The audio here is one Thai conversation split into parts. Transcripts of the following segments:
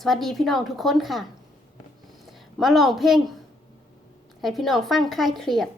สวัสดีพี่น้องทุกคนค่ะ มาลองเพลงให้พี่น้องฟังคลายเครียด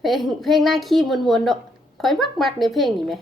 เพลงเพลงหน้าขี้มวนๆเนาะคอยมักมักๆในเพลงนี้ไหม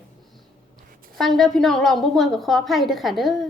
ฟังเด้อพี่น้องลองบ่มวนกับขออภัยเด้อค่ะเด้อ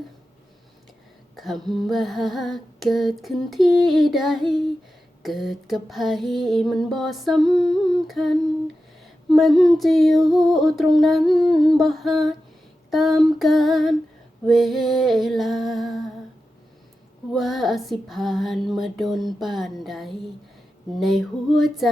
คำว่าฮักเกิดขึ้นที่ใด เกิดกับไผมันบ่สำคัญ มันจะอยู่ตรงนั้นบ่หายตามกาลเวลา ว่าสิผ่านมาดนปานใด ในหัวใจ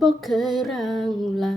บ่เคยร่างลา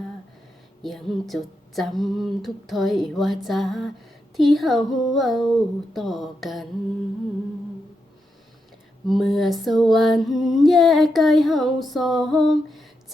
ยังจดจำทุกถ้อยวาจา ที่เฮาเว้าต่อกัน เมื่อสวรรค์แยกกายเฮาสอง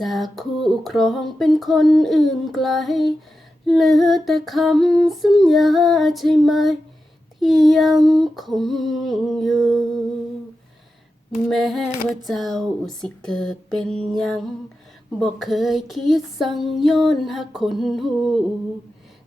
จากคู่ครองเป็นคนอื่นไกล เหลือแต่คำสัญญาใช่ไหม ยังคงอยู่ แม้ว่าเจ้าสิเกิดเป็นหยังบอกเคยคิดสั่งย้อนหักคนหู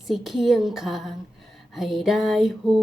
สิเคียงข้าง ให้ได้หู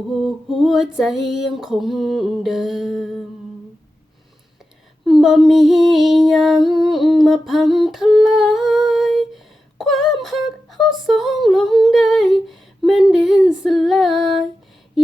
หัวใจยังคงเดิมบ่มียังมาพังทลาย ความหักเฮาสองลงได้แม่นดินสลาย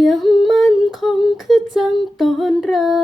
ยังมั่นคงคือจังตอนเริ่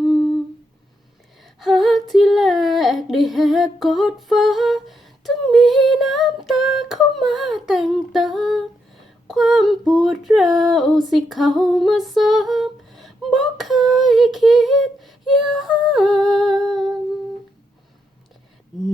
มหักที่แรกได้แหกกอดฟ้า ถึงมีน้ำตาเข้ามาแต่งเติมความปวดร้าวสิเข้ามาเสริมบ่เคยคิดยาง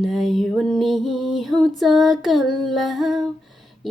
ในวันนี้เฮาเจอกันแล้ว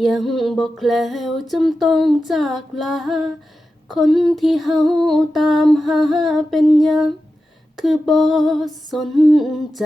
ยังบอกแล้วจำต้องจากลา คนที่เฮาตามหาเป็นยังคือบ่สนใจ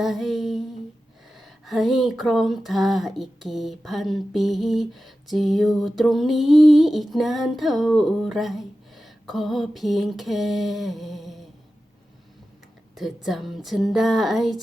ให้ครองท่าอีกกี่พันปี จะอยู่ตรงนี้อีกนานเท่าไร ขอเพียงแค่ เธอจำฉันได้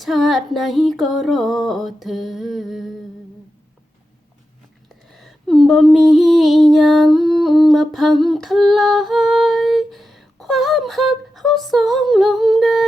ชาติไหนก็รอเธอ บ่มียังมาพังทลาย ความหักเฮาสองลงได้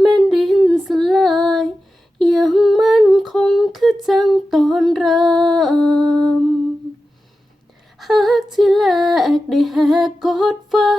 แม่นดินสลาย ยังมันคงคือจังตอนริ่มหักที่แรกได้แหกกอดฟ้า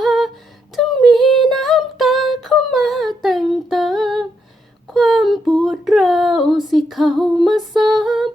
ถึงมีน้ำตาเข้ามาแต่งเติมความปวดร้าวสิเข้ามาเสริม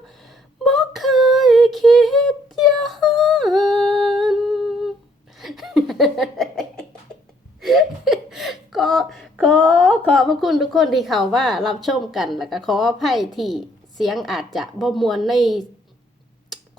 บ่เคยคิดยาน ก็ขอขอบพระคุณทุกคนที่เขาว่ารับชมกันแล้วก็ขออภัยที่เสียงอาจจะบ่มวนใน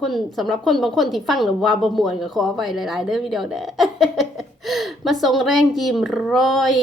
คนสำหรับคนบางคนที่ฟังหรือว่าบ่มวนก็ขอไปหลาย ๆ เด้อวิดีโอเด้อมาส่งแรงยิ้มรอย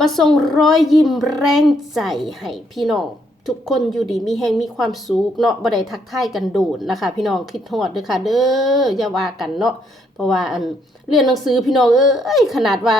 มาส่งรอยยิ้มแรงใจให้พี่น้องทุกคนอยู่ดีมีแหงมีความสุขเนาะบ่ได้ทักทายกันโดนนะคะ พี่น้องคิดฮอดเด้อค่ะ เด้ออย่าว่ากันเนาะเพราะว่าอันเรียนหนังสือพี่น้องเอ้ยขนาดว่า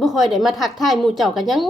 บ่ค่อยได้มาทักทายหมู่เจ้ากันยัง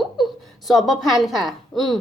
สอบบ่ผ่านค่ะ อืม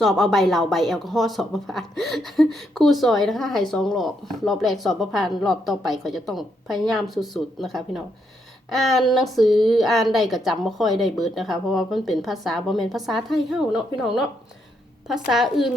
สอบเอาใบเหล้าใบแอลกอฮอล์สอบบ่ผ่านครูซอยนะคะให้สองรอบรอบแรกสอบประพานรอบต่อไปเขาจะต้องพยายามสุดๆนะคะ พี่น้องอ่านหนังสืออ่านได้ก็จำบ่ค่อยได้เบิดนะคะ เพราะว่ามันเป็นภาษาบ่แม่นภาษาไทยเฮาเนาะพี่น้องเนาะภาษาอื่น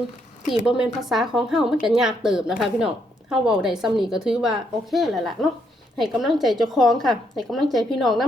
ที่บ่แม่นภาษาของเฮามันก็ยากเติบนะคะ พี่น้องเฮาเว้าได้ซ้ำนี้ก็ถือว่าโอเคแล้วล่ะเนาะ ให้กำลังใจเจ้าของค่ะให้กำลังใจพี่น้องนํ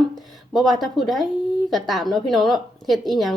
บ่ว่าถ้าผู้ใดก็ตามเนาะพี่น้องเนาะเฮ็ดอีหยัง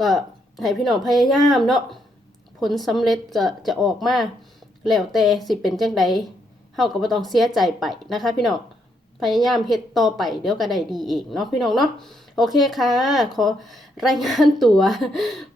ก็ให้พี่น้องพยายามเนาะผลสำเร็จก็จะออกมาแล้วแต่สิเป็นจังใดเฮาก็บ่ต้องเสียใจไปนะคะ พี่น้อง พยายามเฮ็ดต่อไปเดี๋ยวก็ได้ดีเองเนาะพี่น้องเนาะโอเคค่ะ ขอรายงานตัว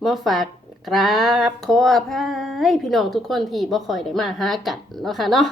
มาฝากกราบขออภัยพี่น้องทุกคนที่บ่ค่อยได้มาหากันเนาะค่ะเนาะ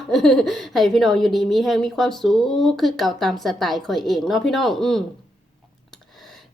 ให้พี่น้องอยู่ดีมีแฮงมีความสุขคือเก่าตามสไตล์ข่อยเองเนาะพี่น้องอืม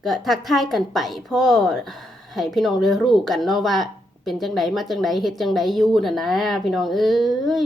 ก็ทักทายกันไปพ่อให้พี่น้องได้รู้กันเนาะว่าเป็นจังไดมาจังไดเฮ็ดจังไดอยู่น่ะนะพี่น้องเอ้ย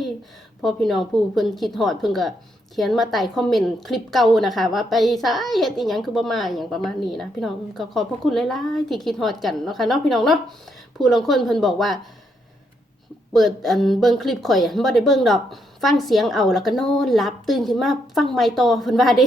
พอพี่น้องผู้เพิ่นคิดฮอดเพิ่นก็เขียนมาใต้คอมเมนต์คลิปเก่านะคะ ว่าไปซายเฮ็ดอีหยังคือบ่มาอย่างประมาณนี้นะพี่น้องก็ขอบพระคุณหลายๆที่คิดฮอดกันเนาะค่ะเนาะพี่น้องเนาะผู้ลางคนเพิ่นบอกว่า เปิดอันเบิ่งคลิปข่อยบ่ได้เบิ่งดอก ฟังเสียงเอาแล้วก็นอนหลับตื่นขึ้นมาฟังใหม่ต่อเพิ่นว่าเด้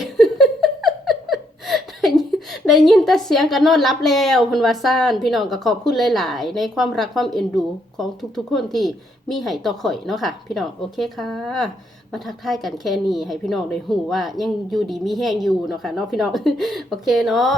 ได้ยินแต่เสียงก็นอนรับแล้วเพิ่นว่าซ่านพี่น้องก็ขอบคุณหลาย ๆ ในความรักความเอ็นดูของทุก ๆ คนที่มีให้ต่อข่อยเนาะค่ะ พี่น้องโอเคค่ะ มาทักทายกันแค่นี้ให้พี่น้องได้หูว่ายังอยู่ดีมีแห้งอยู่เนาะค่ะเนาะพี่น้องโอเคเนาะ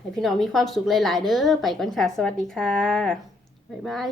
ให้พี่น้องมีความสุขหลาย ๆ เด้อไปก่อนค่ะสวัสดีค่ะบ๊ายบาย